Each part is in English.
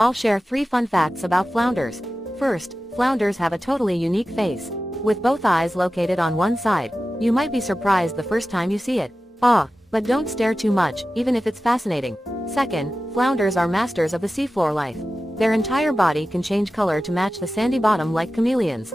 I'll share three fun facts about flounders. First, flounders have a totally unique face. With both eyes located on one side, you might be surprised the first time you see it. Ah, but don't stare too much, even if it's fascinating. Second, flounders are masters of the seafloor life. Their entire body can change color to match the sandy bottom like chameleons.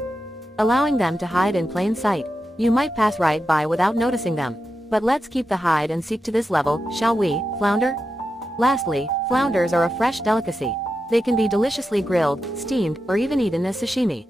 Allowing them to hide in plain sight. You might pass right by without noticing them. But let's keep the hide and seek to this level, shall we, flounder? Lastly, flounders are a fresh delicacy. They can be deliciously grilled, steamed, or even eaten as sashimi.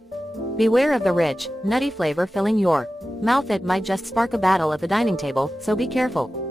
Beware of the rich, nutty flavor filling your mouth it might just spark a battle at the dining table, so be careful.